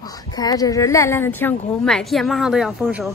哇，看这是蓝蓝的天空，麦田马上都要丰收，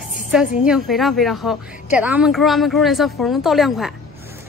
小心情非常非常好。站到俺门口，俺门口那小风倒凉快。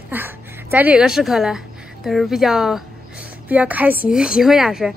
啊，在这个时刻呢，都是比较比较开心，因为啥是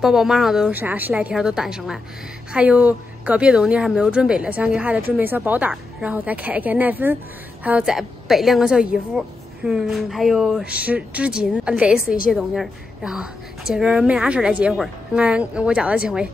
宝宝马上都剩下十来天都诞生了，还有个别东西还没有准备了，想给孩子准备小包袋，然后再开一开奶粉，还要再备两个小衣服。嗯，还有湿纸巾，类似一些东西。然后今儿没啥事儿，来接一会儿。俺我叫他 去回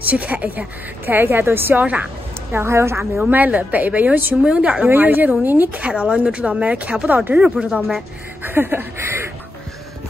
去看一看，看一看都需要啥，然后还有啥没有买的备一备。因为去母婴店儿的话，因为有些东西你看到了，你都知道买；看不到，真是不知道买。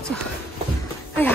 走，哎呀，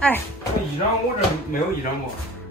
哎，这衣裳我这没有衣裳不？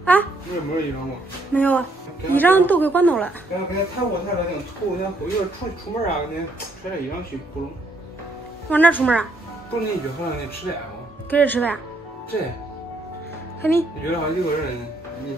啊？你这没有衣裳吗？没有啊，衣裳都给管到了。给他给他抬过抬过，那个头那后边出出门啊，你穿点去不中。往哪出门啊？不是你约好了你吃饭吗？跟谁吃饭？这。看你约的话六个人，你。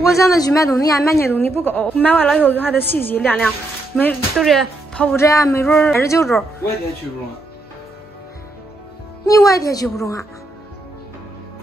我想着去买东西啊，买那东西不够，买完了以后给孩子洗洗晾晾，没都这跑步车没准二十九周。我一天去不中。你我一天去不中啊？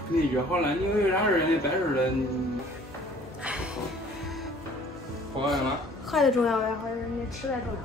你约好了，你有啥事你办事了，你。不高兴了？孩子重要呀，还是你吃饭重要？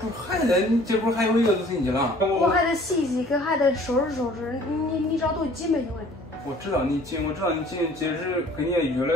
不，孩子，你这不是还有一个都进去了？我还得洗洗，给孩子收拾收拾。你你这都紧没行嘞？我知道你紧，我知道你急。今日跟人家约了，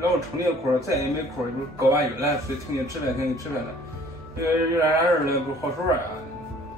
老撑这空，再也没空，不是高把月了，所以请你吃饭，请你吃饭了。有有啥事儿了，不好说啊？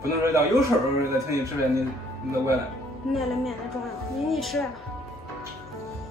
不能说到有事儿再请你吃饭，你你都怪了。面的面的重要，你你吃。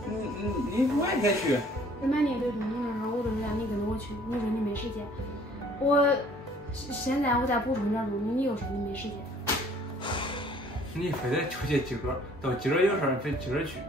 你你你晚一天去。你买那堆东西的时候，我都是让你跟着我去。你说你没时间，我现在我再补充点东西，你又说你没时间。你非得纠结今儿，到今儿有事儿非今儿去，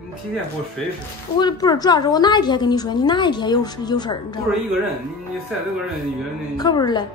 你提前给我说一声。我不是，主要是我哪一天跟你说，你哪一天有事有事儿，你知道吗？不是一个人，你你三四个人约你。可不是嘞，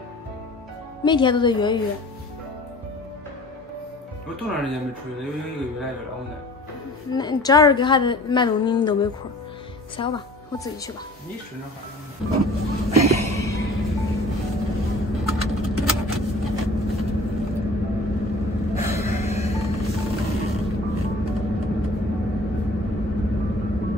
每天都得约一约。我多长时间没出去了？有有一个月来月了，我呢。那只要是给孩子买东西，你都没空。行吧，我自己去吧。你吃那饭。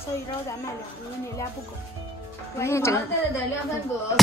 小鱼找再买俩，因为那俩不够。万一再再再两三个。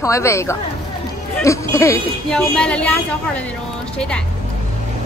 给青伟备一个。你看我买了俩小孩的那种睡袋，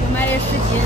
又买了湿巾，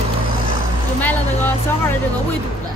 又买了那个小孩的这个围肚子，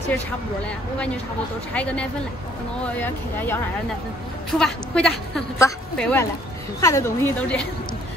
其实差不多了，我感觉差不多，都差一个奶粉了。可能我要看看要啥样奶粉。出发回家，走，备完了，孩子东西都这样，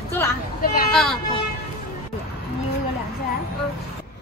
走了，拜拜。嗯。你有一个亮钱，嗯，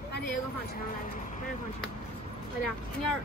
把这个放车上来，把这放车，快点，鸟儿。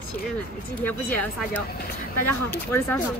气人了，几天不见撒娇。大家好，我是小爽，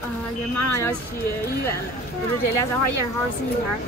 呃，也马上要去医院了。我说这俩小孩也是好好心情天，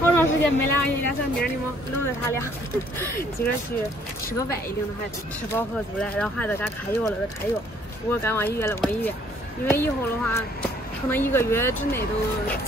好长时间没俩俩小妮儿的吗？搂着他俩，今个去吃个饭，一领着孩子吃饱喝足了，然后孩子该开药了，开药。我该往医院了，往医院，因为以后的话，可能一个月之内都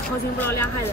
操心不了俩孩子。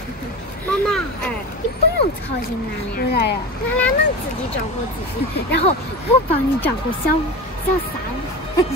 妈妈，哎，你不用操心俺俩，为啥呀？俺俩能自己照顾自己，然后我帮你照顾小小三，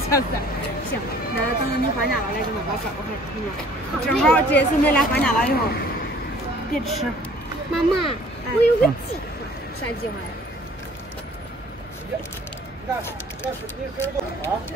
小三。行，那等到你放假了来给俺把照顾好，行吗？正好这次恁俩放假了以后，别吃，妈妈，我有个计划。啥计划呀？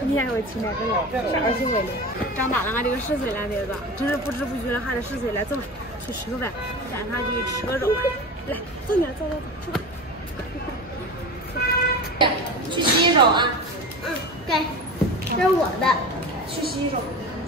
明天还会去买这个，啥时候回来？长大了，俺这个十岁了，这个真是不知不觉的，孩子十岁了。走吧，去吃个饭，带他去吃个肉。来，走你，走走走，吃吧。去洗洗手啊！嗯，对，这是我的。去洗洗手，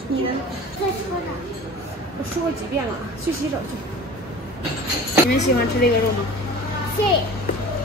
你的。再说呢。我说过几遍了，去洗手去。你们喜欢吃这个肉吗？对，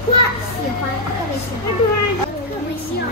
我喜欢，特别喜欢。特别喜欢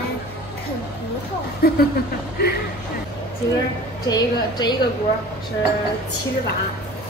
啃骨头。今儿这一个这一个锅是七十八，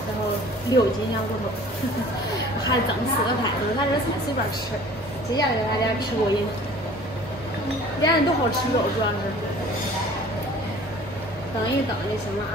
然后六斤羊骨头，还赠四个菜，都是他这菜随便吃。接下来给大家吃过瘾，俩人都好吃肉，主要是等一等就行了啊。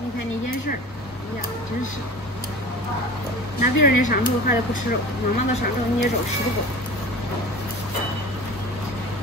你看那眼神儿，呀，真是，那别人的伤口孩子不吃肉，妈妈的伤口你的肉吃不过。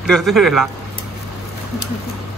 流嘴水了。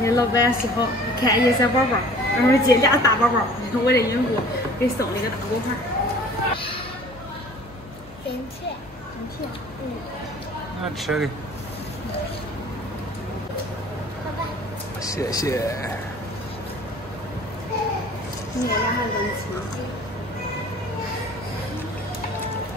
你老板说好，看一小宝宝，然后接俩大宝宝，我这孕妇给送了一个大果盘。真甜，真甜，嗯。那吃给。好吧。谢谢。你俩还能吃吗？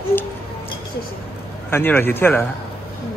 嗯，谢谢。那你这些甜了？嗯。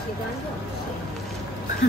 我就想问问，这都我从哪儿买的铁管子？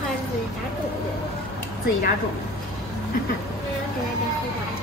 还是自己家种的？自己家种。我要给大家回家去。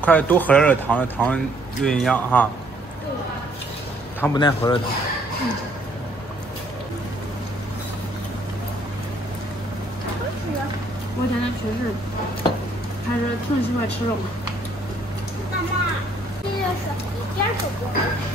快多喝点这汤，汤有营养哈。汤不耐喝这汤。我现在确实还是挺喜欢吃肉。妈妈，这个是一点都不好吃。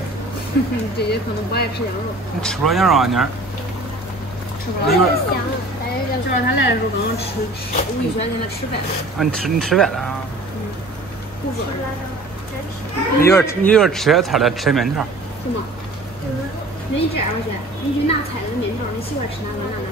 这些可能不爱吃羊肉。你吃不着羊肉啊妮儿？吃不我着。也香，但是这是他来的时候刚刚吃吃，吴宇轩在那吃饭。啊，你吃你吃饭了啊？嗯不说了。真吃。你要是你要是吃点菜了，吃面条。是吗？那你这样吧，去，你去拿菜的面条，你喜欢吃哪个拿哪个。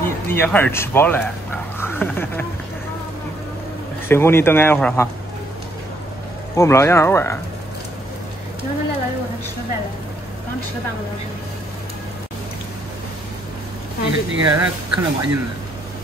你你也还是吃饱了。辛苦你等俺一会儿哈。闻不着羊肉味儿。你看他来了以后，他吃饭了，刚吃了半个小时。你你看他可能关劲了。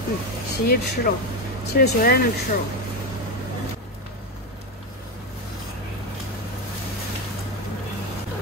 嗯，洗衣吃肉，其实学也能吃肉。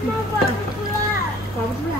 妈刮不出来。挂不出来。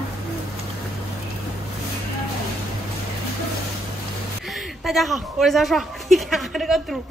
大家好，我是小爽。你看俺这个肚，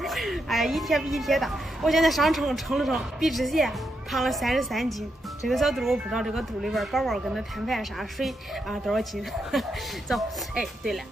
哎，一天比一天大。我现在上称称了称，比之前胖了三十三斤。这个小肚我不知道这个肚里边宝宝跟那碳盘啥水啊多少斤。走，哎，对了，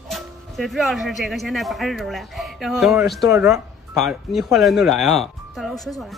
最主要是这个现在八十周了，然后等会儿是多少周？八？你怀了多大呀？到了，我说错了。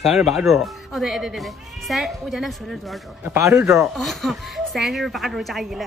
三十八周。哦，对对对对，三，我现在说的是多少周？八十周。哦，三十八周加一了。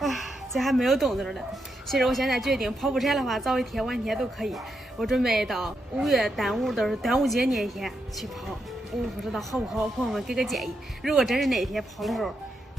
啊，这还没有动静呢。其实我现在决定跑步产的话，早一天晚一天都可以。我准备到五月端午都是端午节那一天去跑，我不知道好不好，朋友们给个建议。如果真是那一天跑的时候，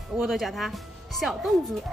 我都叫他小董子。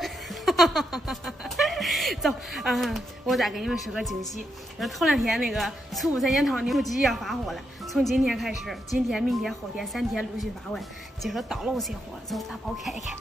走，嗯，我再给你们说个惊喜。就头两天那个储物三件套，你们机要发货了。从今天开始，今天、明天、后天三天陆续发完。今儿到了些货，走，打包看一看。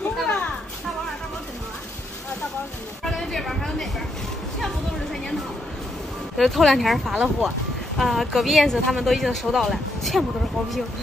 大包，大包二，大包真多啊！呃，大包真多。还有这边，还有那边，全部都是三件套。这是头两天发了货，啊、个别颜色他们都已经收到了，全部都是好评。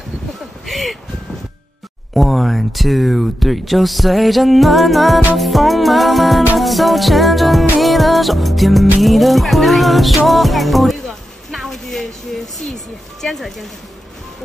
One two three，就随着暖暖的风慢慢的走，牵着你的手，甜蜜的话说不有一个拿回去去洗一洗，检测检测。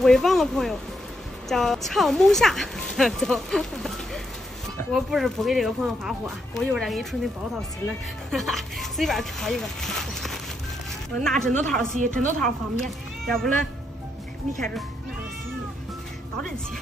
潍坊的朋友叫乔某夏，走。我不是不给这个朋友发货，我一会儿再给你重新包套新的，随便挑一个。我拿枕头套洗，枕头套方便，要不然你看这拿着洗衣倒针去，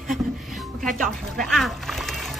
我看掉色呗啊。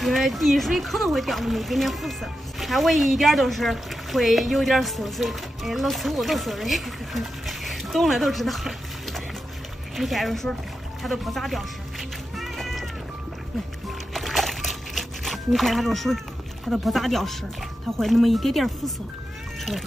因为滴水可能会掉进去，给点肤色。它唯一一点都是会有点缩水，哎，老师傅都缩水，懂了都知道。你看这水，它都不咋掉色。你看它这水，它都不咋掉色，它会那么一点点肤色，是吧？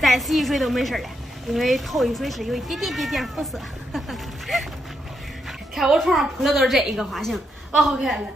再洗一水都没事了，因为头一水是有一点点点点肤色。看我床上铺的都是这一个花型，老好看了。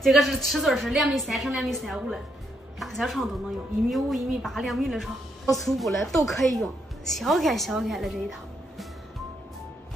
这个是尺寸是两米三乘两米三五的，大小床都能用，一米五、一米八、两米的床，多粗布的都可以用，小看小看的这一套。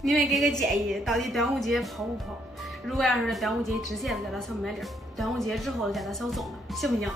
你们给个建议，到底端午节跑不跑？如果要是端午节之前给他小买点儿，端午节之后给他小粽子，行不行？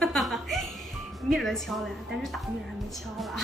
米儿都敲了，但是大米儿还没敲了，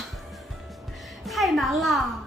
太难了。